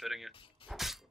fitting you.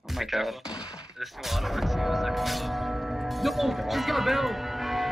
Oh my Be careful. god. This new auto works you a second yellow. No, she's got Bell.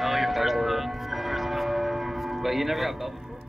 No, you're first uh, first uh, But you never got Bell before?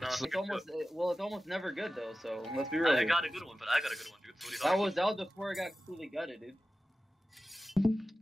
No, It's you're almost good. well, it's almost never good though. So let's be real. I here. got a good one, but I got a good one, dude. So what are you That talking was that was before it got completely gutted, dude.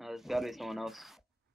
Uh, there's gotta be someone else.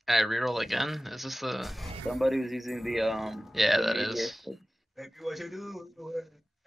Can I reroll again? Is this the? Somebody was using the um. Yeah, the that meteor. is. Baby, what you do?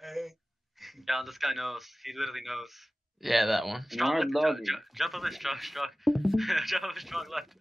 Hey. Yeah, this guy knows. He literally knows. Yeah, that one. Strong Not left, doggy. jump, jump, jump up and strong, strong. jump up and strong left.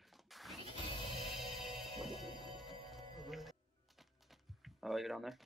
Oh, you're down there.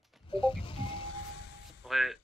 Wait,